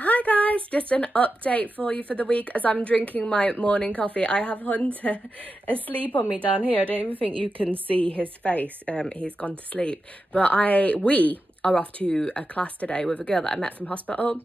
Hi guys, just an update for you for the week as I'm drinking my morning coffee. I have Hunter asleep on me down here. I don't even think you can see his face. Um, he's gone to sleep. But I, we are off to a class today with a girl that I met from hospital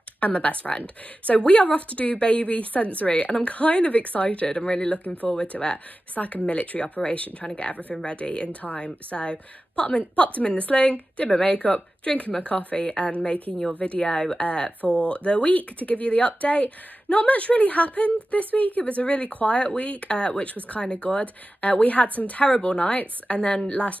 and my best friend. So we are off to do baby sensory and I'm kind of excited. I'm really looking forward to it. It's like a military operation trying to get everything ready in time. So popped him in, popped him in the sling, did my makeup, drinking my coffee and making your video uh, for the week to give you the update. Not much really happened this week. It was a really quiet week, uh, which was kind of good. Uh, we had some terrible nights and then last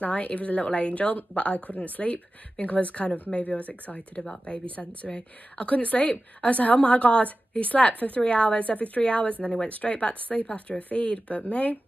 night it was a little angel, but I couldn't sleep because kind of maybe I was excited about baby sensory. I couldn't sleep. I was like, oh my God, he slept for three hours every three hours and then he went straight back to sleep after a feed. But me,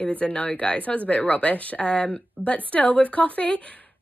it was a no-go. So it was a bit rubbish. Um, but still, with coffee,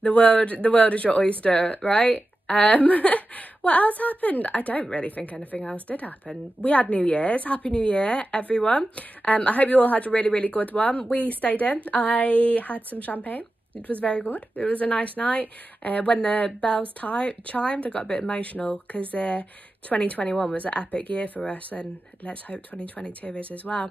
the world, the world is your oyster, right? Um, what else happened? I don't really think anything else did happen. We had New Year's. Happy New Year, everyone. Um, I hope you all had a really, really good one. We stayed in. I had some champagne it was very good. It was a nice night. Uh, when the bells chimed, I got a bit emotional because uh, 2021 was an epic year for us and let's hope 2022 is as well.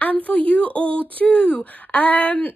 And for you all too. Um,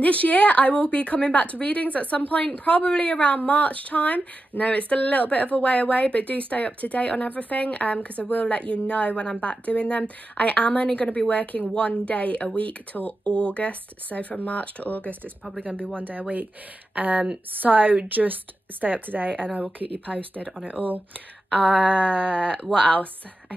this year I will be coming back to readings at some point, probably around March time. No, it's still a little bit of a way away, but do stay up to date on everything because um, I will let you know when I'm back doing them. I am only going to be working one day a week till August. So from March to August, it's probably going to be one day a week. Um, so just stay up to date and I will keep you posted on it all. Uh, what else? I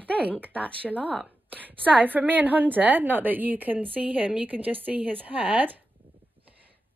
think that's your lot. So from me and Hunter, not that you can see him, you can just see his head.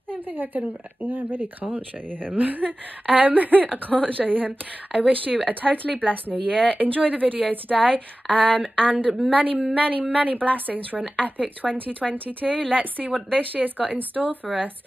I don't think I can, no, I really can't show you him. um, I can't show you him. I wish you a totally blessed new year. Enjoy the video today um, and many, many, many blessings for an epic 2022. Let's see what this year's got in store for us.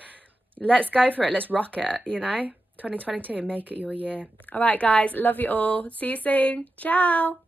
Let's go for it. Let's rock it, you know. 2022, make it your year. All right, guys, love you all. See you soon. Ciao.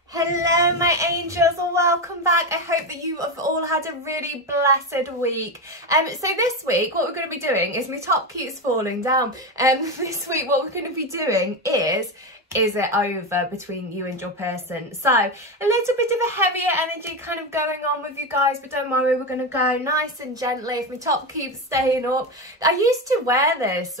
Hello my angels welcome back. I hope that you have all had a really blessed week. Um, so this week what we're going to be doing is my top keeps falling down. Um, this week what we're going to be doing is is it over between you and your person so a little bit of a heavier energy kind of going on with you guys but don't worry we're going to go nice and gently if my top keeps staying up i used to wear this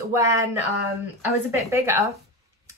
when um, i was a bit bigger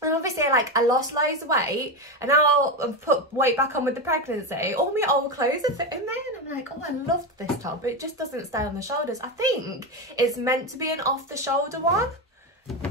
and obviously like I lost loads of weight and now I'll put weight back on with the pregnancy. All my old clothes are fitting there and I'm like, oh I loved this top but it just doesn't stay on the shoulders. I think it's meant to be an off the shoulder one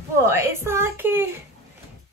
but it's like a,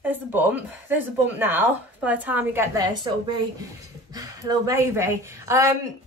there's a bump. There's a bump now. By the time you get this it'll be a little baby. Um,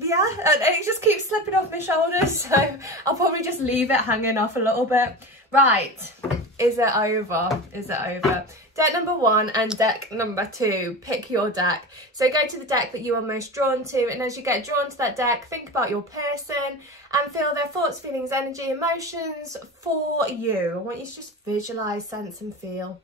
yeah, and it just keeps slipping off my shoulders so I'll probably just leave it hanging off a little bit. Right, is it over? Is it over? Deck number one and deck number two. Pick your deck. So go to the deck that you are most drawn to and as you get drawn to that deck, think about your person and feel their thoughts, feelings, energy, emotions for you. I want you to just visualise, sense and feel.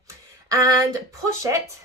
And push it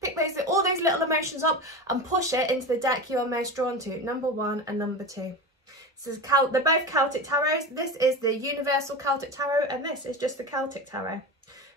pick those all those little emotions up and push it into the deck you are most drawn to number one and number two Cal they're both Celtic tarots. This is the Universal Celtic Tarot and this is just the Celtic Tarot.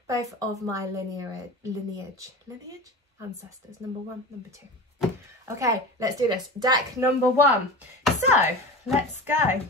Both of my linear lineage. Lineage? Ancestors. Number one, number two. Okay, let's do this. Deck number one. So, let's go.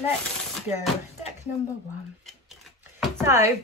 Let's go. Deck number one. So,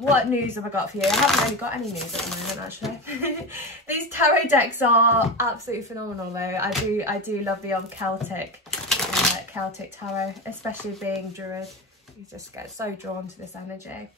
what news have I got for you? I haven't really got any news at the moment, actually. These tarot decks are absolutely phenomenal, though. I do, I do love the old Celtic, uh, Celtic tarot, especially being Druid. You just get so drawn to this energy.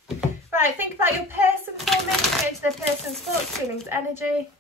Right, think about your person for me. Go into their person's thoughts, feelings, energy,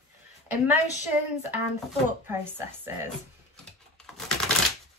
emotions, and thought processes.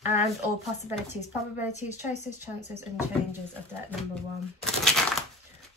And all possibilities, probabilities, choices, chances, and changes of deck number one.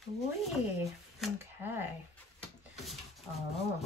Wee. Okay. Oh,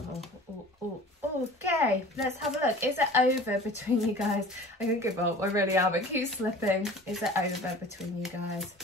oh, oh, oh, okay. Let's have a look. Is it over between you guys? I'm going to give up. I really am. It keeps slipping. Is it over between you guys?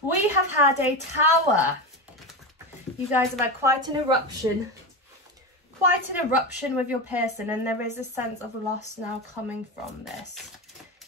We have had a tower. You guys have had quite an eruption. Quite an eruption with your person and there is a sense of loss now coming from this.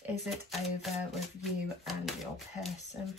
Is it over with you and your person?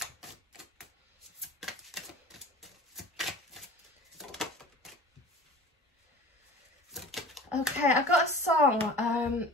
Okay, I've got a song, um,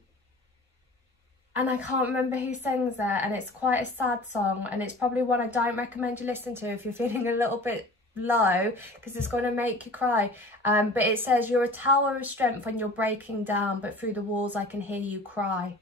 and I can't remember who sings it, and it's quite a sad song, and it's probably one I don't recommend you listen to if you're feeling a little bit low, because it's going to make you cry. Um, but it says, you're a tower of strength when you're breaking down, but through the walls I can hear you cry.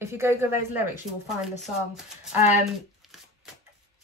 If you Google those lyrics, you will find the song. Um,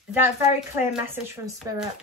that very clear message from Spirit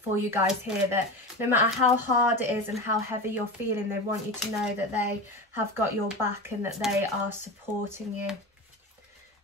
for you guys here that no matter how hard it is and how heavy you're feeling, they want you to know that they have got your back and that they are supporting you.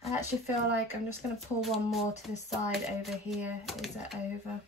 I actually feel like I'm just going to pull one more to the side over here. Is it over?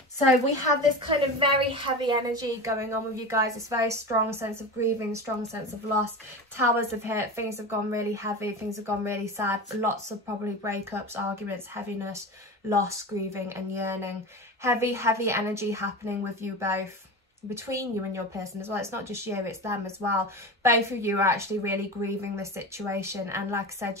So we have this kind of very heavy energy going on with you guys. This very strong sense of grieving, strong sense of loss. Towers have hit, things have gone really heavy, things have gone really sad. Lots of probably breakups, arguments, heaviness, loss, grieving and yearning. Heavy, heavy energy happening with you both between you and your person as well. It's not just you, it's them as well. Both of you are actually really grieving the situation. And like I said,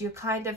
you're kind of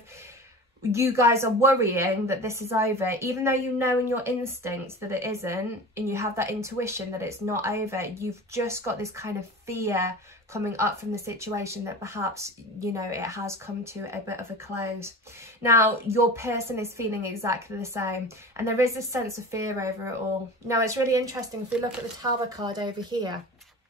you guys are worrying that this is over, even though you know in your instincts that it isn't, and you have that intuition that it's not over, you've just got this kind of fear coming up from the situation that perhaps, you know, it has come to a bit of a close. Now, your person is feeling exactly the same, and there is this sense of fear over it all. Now, it's really interesting if we look at the Tower card over here,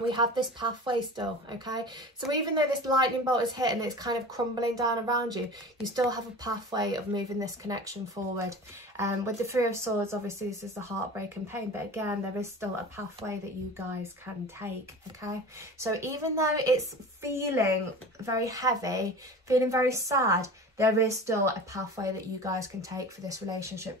we have this pathway still okay? So even though this lightning bolt is hit and it's kind of crumbling down around you you still have a pathway of moving this connection forward. Um, with the three of swords obviously this is the heartbreak and pain but again there is still a pathway that you guys can take okay? So even though it's feeling very heavy feeling very sad there is still a pathway that you guys can take for this relationship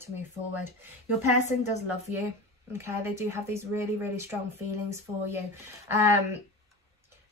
to move forward. Your person does love you okay? They do have these really really strong feelings for you. Um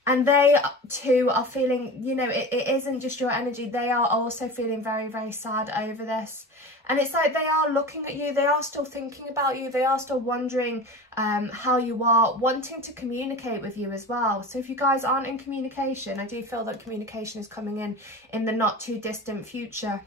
and they too are feeling you know it, it isn't just your energy. They are also feeling very very sad over this. And it's like they are looking at you. They are still thinking about you. They are still wondering um, how you are wanting to communicate with you as well. So if you guys aren't in communication i do feel that communication is coming in in the not too distant future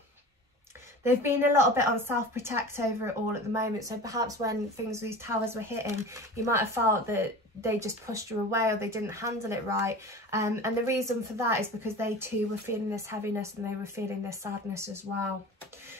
They've been a little bit on self-protect over it all at the moment. So perhaps when things, these towers were hitting, you might have felt that they just pushed you away or they didn't handle it right. Um, and the reason for that is because they too were feeling this heaviness and they were feeling this sadness as well.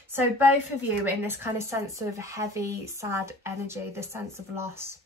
So both of you in this kind of sense of heavy, sad energy, the sense of loss.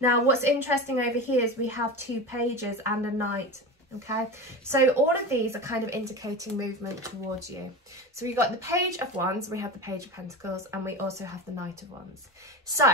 Now, what's interesting over here is we have two pages and a knight okay? So all of these are kind of indicating movement towards you. So we got the page of wands we have the page of pentacles and we also have the knight of wands. So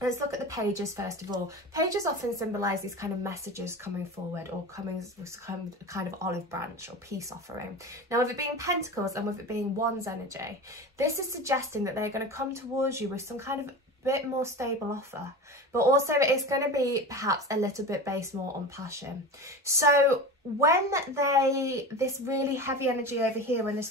let's look at the pages first of all. Pages often symbolize these kind of messages coming forward or coming with kind of olive branch or peace offering. Now with it being pentacles and with it being wands energy this is suggesting that they're going to come towards you with some kind of bit more stable offer but also it's going to be perhaps a little bit based more on passion. So when they this really heavy energy over here when this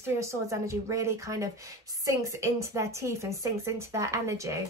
three of swords energy really kind of sinks into their teeth and sinks into their energy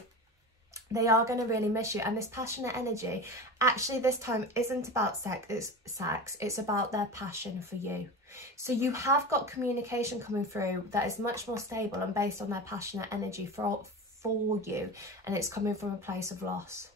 they are going to really miss you. And this passionate energy actually this time isn't about sex it's sex it's about their passion for you. So you have got communication coming through that is much more stable and based on their passionate energy for for you and it's coming from a place of loss.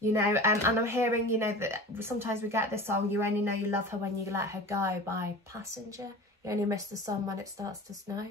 You know um, and i'm hearing you know that sometimes we get this song you only know you love her when you let her go by passenger. You only miss the sun when it starts to snow.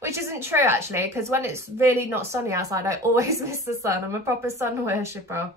Which isn't true actually because when it's really not sunny outside i always miss the sun. I'm a proper sun worshipper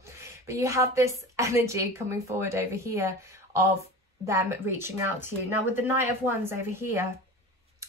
but you have this energy coming forward over here of them reaching out to you. Now with the knight of wands over here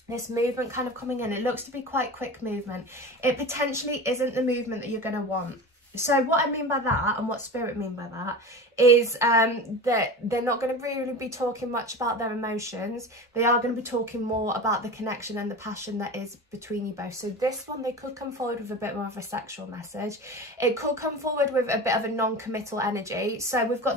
this movement kind of coming in. It looks to be quite quick movement. It potentially isn't the movement that you're going to want. So what I mean by that and what spirit mean by that is um, that they're not going to really be talking much about their emotions. They are going to be talking more about the connection and the passion that is between you both. So this one, they could come forward with a bit more of a sexual message. It could come forward with a bit of a non-committal energy. So we've got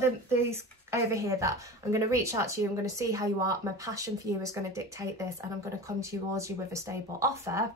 the, these over here that I'm going to reach out to you, I'm going to see how you are, my passion for you is going to dictate this and I'm going to come towards you with a stable offer.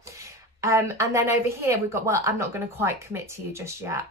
Um, and then over here we've got, well, I'm not going to quite commit to you just yet.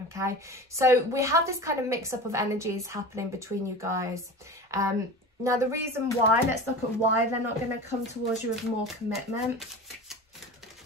Okay, so we have this kind of mix up of energies happening between you guys. Um, now the reason why, let's look at why they're not going to come towards you with more commitment.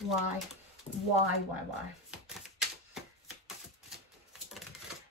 Why? Why, why, why?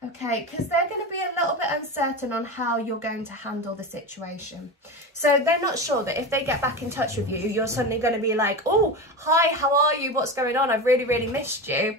Okay, because they're going to be a little bit uncertain on how you're going to handle the situation. So they're not sure that if they get back in touch with you, you're suddenly going to be like, oh, hi, how are you? What's going on? I've really, really missed you.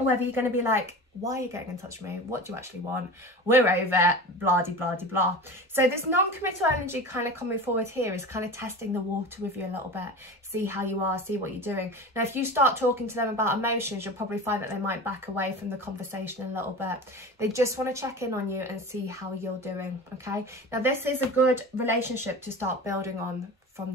Or whether you're going to be like, why are you getting in touch with me? What do you actually want? We're over, blah, de, blah, de, blah. So this non-committal energy kind of coming forward here is kind of testing the water with you a little bit. See how you are, see what you're doing. Now, if you start talking to them about emotions, you'll probably find that they might back away from the conversation a little bit. They just want to check in on you and see how you're doing, okay? Now, this is a good relationship to start building on from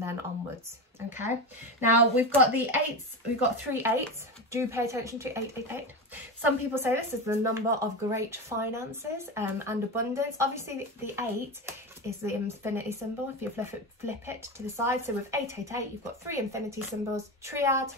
then onwards okay? Now we've got the eights we've got three eights. Do pay attention to 888 some people say this is the number of great finances um, and abundance. Obviously the, the eight is the infinity symbol if you flip it flip it to the side. So with 888 you've got three infinity symbols. Triad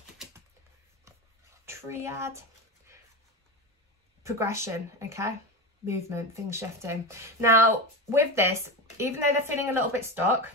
triad progression okay? Movement things shifting. Now with this even though they're feeling a little bit stuck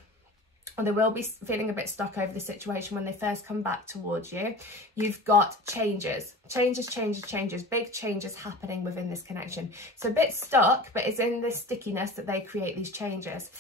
or they will be feeling a bit stuck over the situation when they first come back towards you. You've got changes, changes, changes, changes, big changes happening within this connection. So a bit stuck, but it's in this stickiness that they create these changes.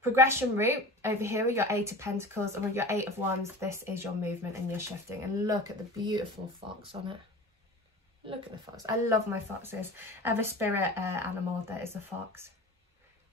Progression route, over here are your Eight of Pentacles and your Eight of Wands, this is your movement and your shifting. And look at the beautiful fox on it. Look at the fox. I love my foxes. I have a spirit uh, animal that is a fox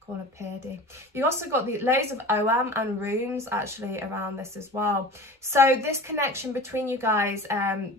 call it Purdy. You also got the layers of OM and runes actually around this as well. So this connection between you guys, um,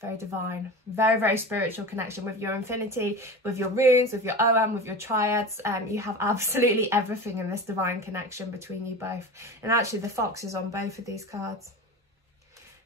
very divine, very, very spiritual connection with your infinity, with your runes, with your OM, with your triads. Um, you have absolutely everything in this divine connection between you both. And actually the fox is on both of these cards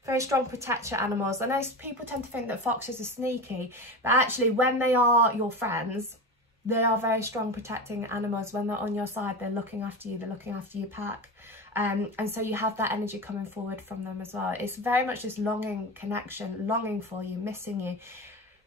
very strong protector animals. I know people tend to think that foxes are sneaky, but actually when they are your friends, they are very strong protecting animals. When they're on your side they're looking after you they're looking after your pack. Um, and so you have that energy coming forward from them as well. It's very much this longing connection longing for you missing you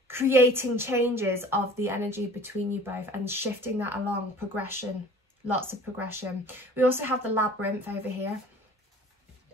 creating changes of the energy between you both and shifting that along progression lots of progression. We also have the labyrinth over here.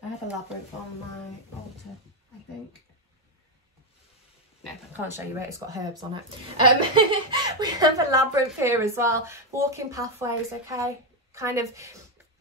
I have a labyrinth on my altar i think no, I can't show you it, it's got herbs on it. Um, we have a labyrinth here as well, walking pathways, okay? Kind of,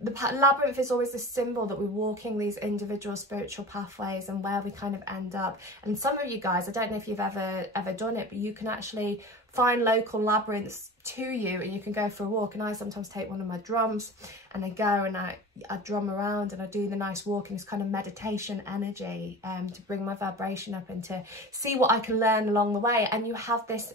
the labyrinth is always the symbol that we're walking these individual spiritual pathways and where we kind of end up. And some of you guys, I don't know if you've ever ever done it, but you can actually find local labyrinths to you and you can go for a walk. And I sometimes take one of my drums and I go and I, I drum around and I do the nice walking. It's kind of meditation energy um, to bring my vibration up and to see what I can learn along the way. And you have this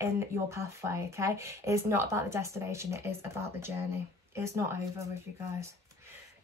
in your pathway okay? It's not about the destination. It is about the journey. It's not over with you guys.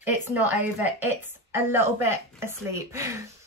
It's not over. It's a little bit asleep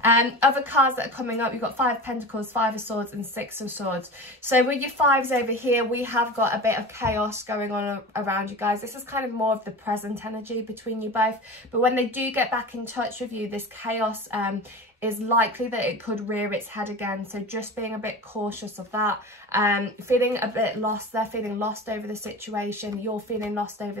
Um, other cards that are coming up, you've got Five Pentacles, Five of Swords and Six of Swords. So with your fives over here, we have got a bit of chaos going on around you guys. This is kind of more of the present energy between you both. But when they do get back in touch with you, this chaos um, is likely that it could rear its head again. So just being a bit cautious of that. Um, feeling a bit lost. They're feeling lost over the situation. You're feeling lost over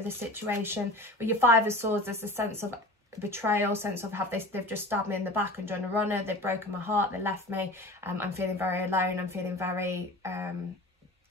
the situation. With your Five of Swords, there's a sense of betrayal sense of have they they've just stabbed me in the back and done a runner they've broken my heart they left me. Um, i'm feeling very alone i'm feeling very um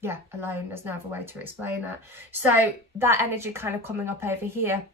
yeah alone there's no other way to explain it. So that energy kind of coming up over here.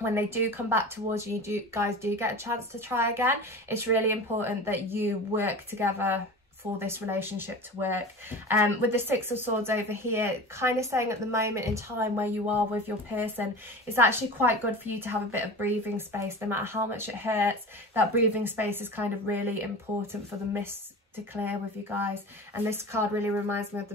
When they do come back towards you, you do, guys do get a chance to try again. It's really important that you work together for this relationship to work. Um, with the Six of Swords over here, kind of saying at the moment in time where you are with your person, it's actually quite good for you to have a bit of breathing space, no matter how much it hurts. That breathing space is kind of really important for the mists to clear with you guys. And this card really reminds me of the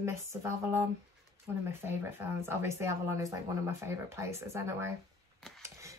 Mists of Avalon. One of my favourite films. Obviously, Avalon is like one of my favourite places anyway.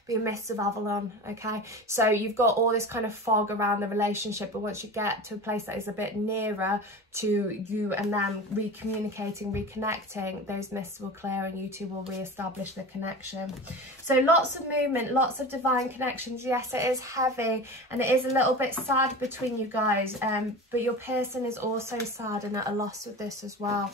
Be a mist of Avalon, okay? So you've got all this kind of fog around the relationship, but once you get to a place that is a bit nearer to you and them recommunicating, reconnecting, those mists will clear and you two will re-establish the connection. So lots of movement, lots of divine connections. Yes, it is heavy and it is a little bit sad between you guys, um, but your person is also sad and at a loss with this as well.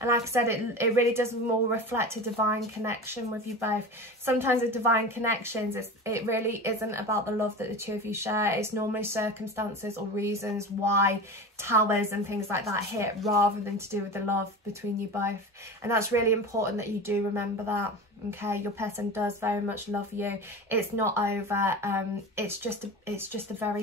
And like I said, it, it really does more reflect a divine connection with you both. Sometimes with divine connections, it really isn't about the love that the two of you share. It's normally circumstances or reasons why towers and things like that hit rather than to do with the love between you both. And that's really important that you do remember that okay your person does very much love you it's not over um it's just a, it's just a very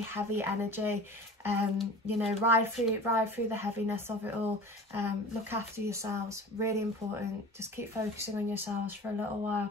heavy energy um, you know, ride through, ride through the heaviness of it all. Um, look after yourselves, really important. Just keep focusing on yourselves for a little while.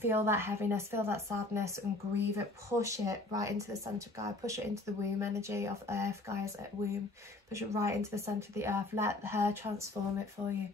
Feel that heaviness, feel that sadness and grieve it. Push it right into the centre of God. Push it into the womb energy of earth, guys, at womb. Push it right into the centre of the earth. Let her transform it for you.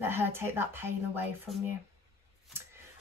Let her take that pain away from you.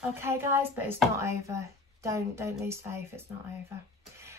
Okay, guys, but it's not over. Don't, don't lose faith. It's not over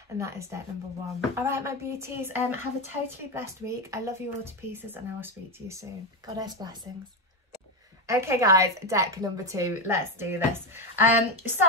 and that is deck number one. All right, my beauties, um, have a totally blessed week. I love you all to pieces and I will speak to you soon. Goddess blessings. Okay, guys, deck number two. Let's do this. Um, so,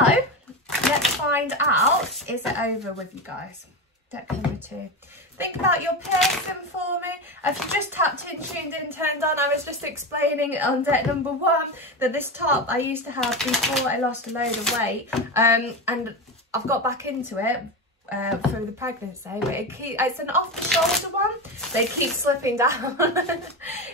let's find out, is it over with you guys? Deck number two. Think about your person for me. If you just tapped in, tuned in, turned on, I was just explaining on deck number one that this top I used to have before I lost a load of weight. Um, and I've got back into it uh, through the pregnancy, but it keep, it's an off the shoulder one. They keep slipping down.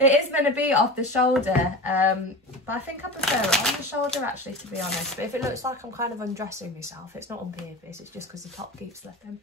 it is meant to be off the shoulder, um, but I think I prefer it on the shoulder actually, to be honest. But if it looks like I'm kind of undressing myself, it's not on purpose. It's just because the top keeps slipping.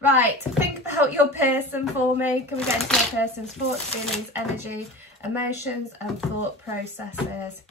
Right, think about your person for me. Can we get into your person's thoughts, feelings, energy, emotions, and thought processes?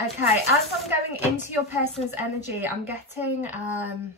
Okay, as I'm going into your person's energy, I'm getting... Um,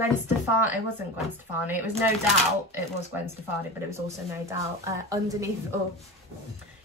Gwen Stefani, it wasn't Gwen Stefani, it was no doubt, it was Gwen Stefani, but it was also no doubt uh, underneath it all.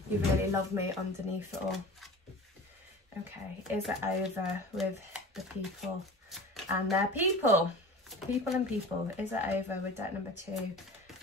You really love me underneath it all. Okay, is it over with the people and their people? People and people, is it over with deck number two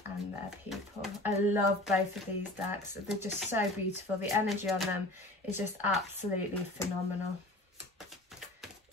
and their people? I love both of these decks. They're just so beautiful. The energy on them is just absolutely phenomenal.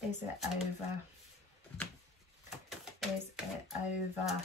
Is it over? Is it over.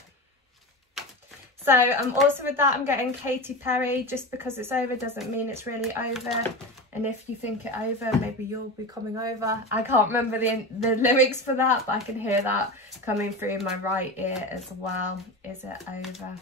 So I'm also with that, I'm getting Katy Perry. Just because it's over doesn't mean it's really over. And if you think it over, maybe you'll be coming over. I can't remember the, the lyrics for that, but I can hear that coming through my right ear as well. Is it over?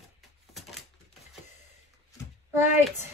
Right.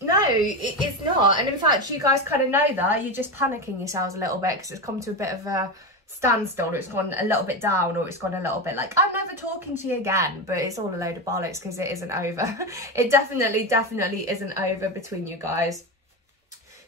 No, it, it's not. And in fact, you guys kind of know that. You're just panicking yourselves a little bit because it's come to a bit of a standstill or it's gone a little bit down or it's gone a little bit like I'm never talking to you again but it's all a load of bollocks because it isn't over. It definitely definitely isn't over between you guys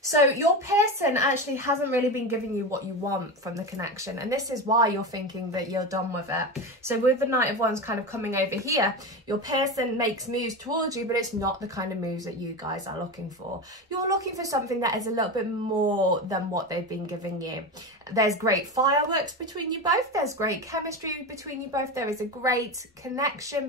so your person actually hasn't really been giving you what you want from the connection. And this is why you're thinking that you're done with it. So with the Knight of Wands kind of coming over here, your person makes moves towards you, but it's not the kind of moves that you guys are looking for. You're looking for something that is a little bit more than what they've been giving you. There's great fireworks between you both. There's great chemistry between you both. There is a great connection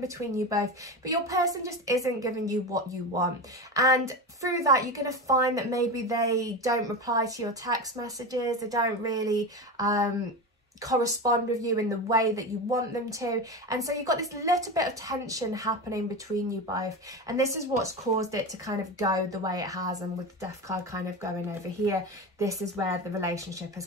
between you both. But your person just isn't giving you what you want. And through that, you're going to find that maybe they don't reply to your text messages. They don't really um, correspond with you in the way that you want them to. And so you've got this little bit of tension happening between you both. And this is what's caused it to kind of go the way it has. And with the death card kind of going over here, this is where the relationship has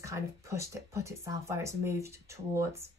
kind of pushed it, put itself where it's moved towards.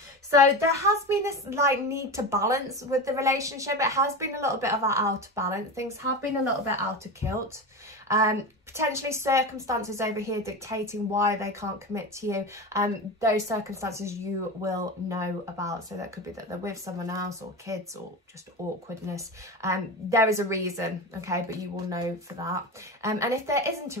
So there has been this like need to balance with the relationship. It has been a little bit of out of balance. Things have been a little bit out of kilt. Um, potentially circumstances over here dictating why they can't commit to you. Um, those circumstances you will know about. So that could be that they're with someone else or kids or just awkwardness. Um, there is a reason, okay, but you will know for that. Um, and if there isn't a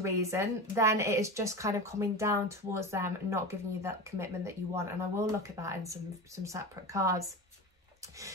reason, then it is just kind of coming down towards them not giving you that commitment that you want. And I will look at that in some, some separate cards.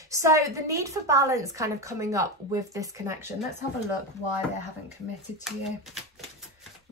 So the need for balance kind of coming up with this connection. Let's have a look why they haven't committed to you.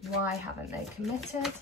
Why haven't they committed?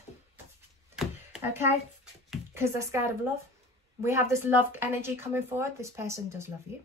okay? Because they're scared of love. We have this love energy coming forward. This person does love you.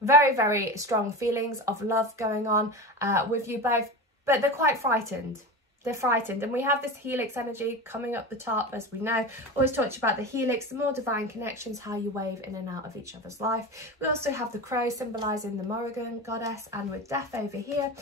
Very, very strong feelings of love going on uh, with you both, but they're quite frightened they're frightened. And we have this helix energy coming up the top, as we know. Always talked about the helix, the more divine connections, how you wave in and out of each other's life. We also have the crow symbolising the Morrigan goddess, and with death over here,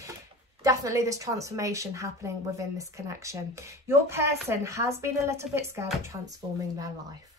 definitely this transformation happening within this connection. Your person has been a little bit scared of transforming their life.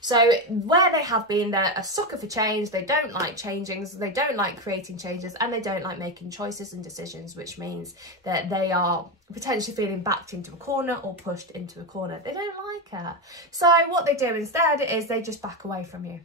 So where they have been, they're a sucker for change. They don't like changing. They don't like creating changes and they don't like making choices and decisions, which means that they are potentially feeling backed into a corner or pushed into a corner. They don't like it. So what they do instead is they just back away from you.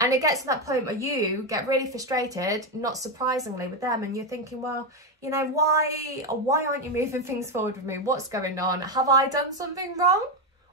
And it gets to that point where you get really frustrated, not surprisingly, with them. And you're thinking, well, you know, why, why aren't you moving things forward with me? What's going on? Have I done something wrong?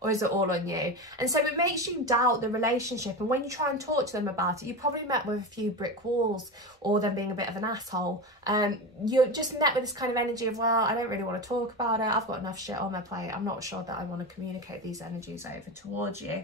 Or is it all on you? And so it makes you doubt the relationship. And when you try and talk to them about it, you probably met with a few brick walls or them being a bit of an asshole. Um, you're just met with this kind of energy of, well, I don't really want to talk about it. I've got enough shit on my plate. I'm not sure that I want to communicate these energies over towards you.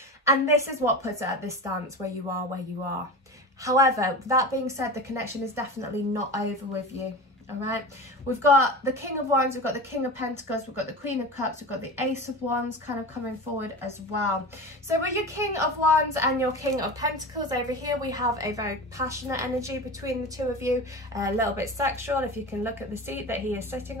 And this is what puts it at this stance where you are where you are. However, that being said, the connection is definitely not over with you all right. We've got the king of wands we've got the king of pentacles we've got the queen of cups we've got the ace of wands kind of coming forward as well. So with your king of wands and your king of pentacles over here we have a very passionate energy between the two of you. A little bit sexual if you can look at the seat that he is sitting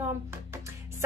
on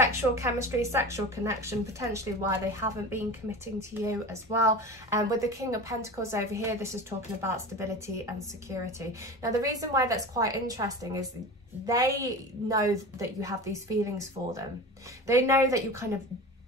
sexual chemistry, sexual connection, potentially why they haven't been committing to you as well. And with the King of Pentacles over here, this is talking about stability and security. Now, the reason why that's quite interesting is they know that you have these feelings for them. They know that you kind of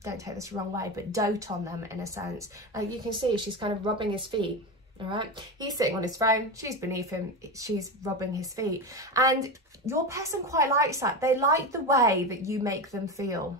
don't take this the wrong way, but dote on them in a sense. Like you can see, she's kind of rubbing his feet. All right, he's sitting on his throne, she's beneath him, she's rubbing his feet. And your person quite likes that. They like the way that you make them feel.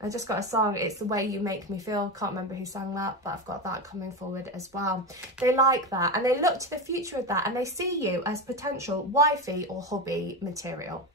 I just got a song, It's the Way You Make Me Feel. Can't remember who sang that, but I've got that coming forward as well. They like that and they look to the future of that and they see you as potential wifey or hobby material.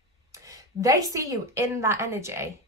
They see you in that energy.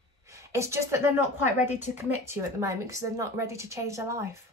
It's just that they're not quite ready to commit to you at the moment because they're not ready to change their life.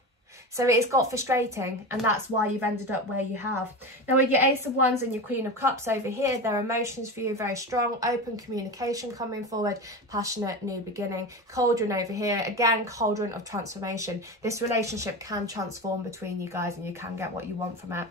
So it's got frustrating and that's why you've ended up where you have. Now with your Ace of Wands and your Queen of Cups over here, their emotions for you very strong, open communication coming forward, passionate new beginning. Cauldron over here, again, cauldron of transformation. This relationship can transform between you guys and you can get what you want from it.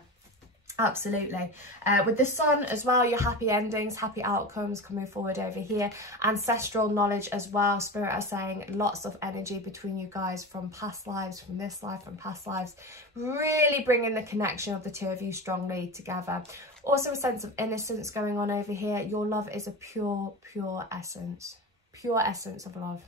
Absolutely. Uh, with the sun as well, your happy endings, happy outcomes coming forward over here. Ancestral knowledge as well. Spirit are saying lots of energy between you guys from past lives, from this life, from past lives. Really bringing the connection of the two of you strongly together. Also a sense of innocence going on over here. Your love is a pure, pure essence. Pure essence of love.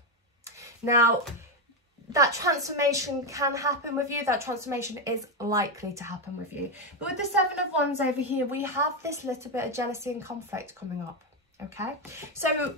Now, that transformation can happen with you. That transformation is likely to happen with you. But with the Seven of Wands over here, we have this little bit of jealousy and conflict coming up. Okay. So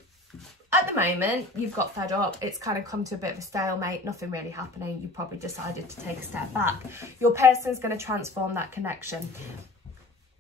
at the moment, you've got fed up. It's kind of come to a bit of a stalemate. Nothing really happening. You probably decided to take a step back. Your person's going to transform that connection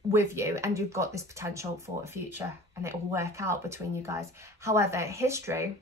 with you and you've got this potential for a future and it will work out between you guys. However, history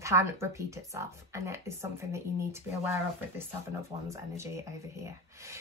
can repeat itself and it is something that you need to be aware of with this seven of wands energy over here.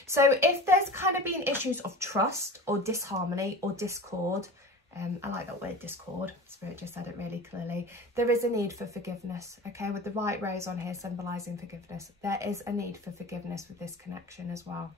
So if there's kind of been issues of trust or disharmony or discord um, I like that word discord, Spirit just said it really clearly. There is a need for forgiveness, okay? With the white rose on here symbolising forgiveness, there is a need for forgiveness with this connection as well.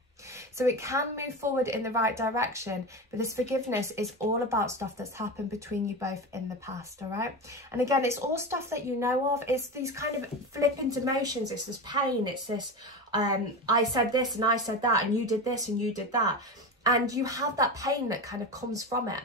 So it can move forward in the right direction, but this forgiveness is all about stuff that's happened between you both in the past, all right? And again, it's all stuff that you know of. It's these kind of flippant emotions. It's this pain. It's this, um, I said this and I said that and you did this and you did that. And you have that pain that kind of comes from it.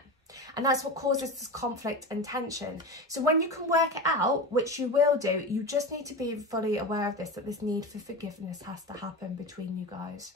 And that's what causes this conflict and tension. So when you can work it out, which you will do, you just need to be fully aware of this, that this need for forgiveness has to happen between you guys.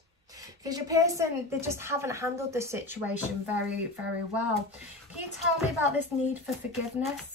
Because your person, they just haven't handled the situation very, very well. Can you tell me about this need for forgiveness?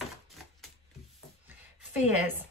Fears.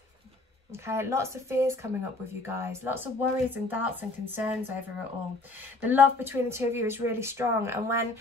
Okay, lots of fears coming up with you guys. Lots of worries and doubts and concerns over it all. The love between the two of you is really strong. And when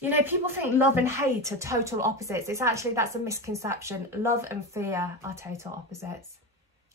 you know, people think love and hate are total opposites. It's actually, that's a misconception. Love and fear are total opposites.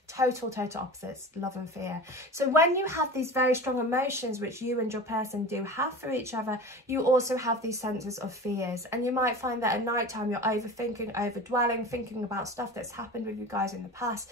total total opposites love and fear so when you have these very strong emotions which you and your person do have for each other you also have these senses of fears and you might find that at night time you're overthinking over dwelling thinking about stuff that's happened with you guys in the past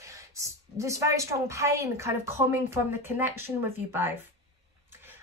this very strong pain kind of coming from the connection with you both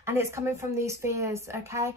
and it's coming from these fears okay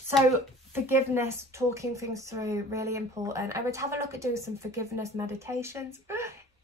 so forgiveness talking things through really important i would have a look at doing some forgiveness meditations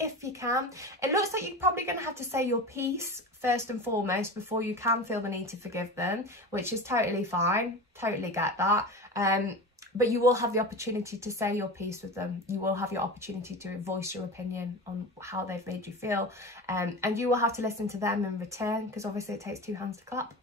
if you can. It looks like you're probably going to have to say your piece first and foremost before you can feel the need to forgive them, which is totally fine. Totally get that. Um, but you will have the opportunity to say your piece with them. You will have your opportunity to voice your opinion on how they've made you feel. Um, and you will have to listen to them in return because obviously it takes two hands to clap.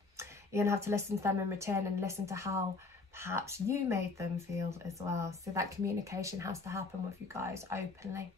You're going to have to listen to them in return and listen to how perhaps you made them feel as well. So that communication has to happen with you guys openly.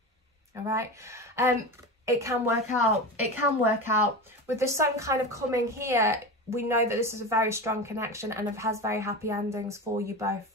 All right? Um it can work out it can work out. With the sun kind of coming here we know that this is a very strong connection and it has very happy endings for you both.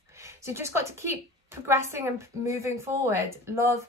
So you've just got to keep progressing and moving forward. Love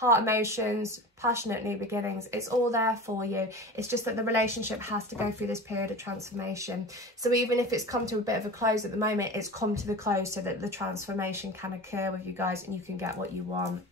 heart emotions passionate new beginnings it's all there for you it's just that the relationship has to go through this period of transformation so even if it's come to a bit of a close at the moment it's come to the close so that the transformation can occur with you guys and you can get what you want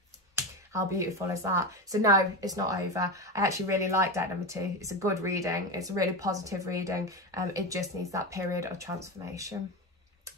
how beautiful is that? So no, it's not over. I actually really like deck number two. It's a good reading. It's a really positive reading. Um, it just needs that period of transformation.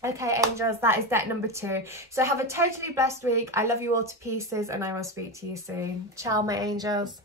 Okay, angels, that is deck number two. So have a totally blessed week. I love you all to pieces and I will speak to you soon. Ciao, my angels.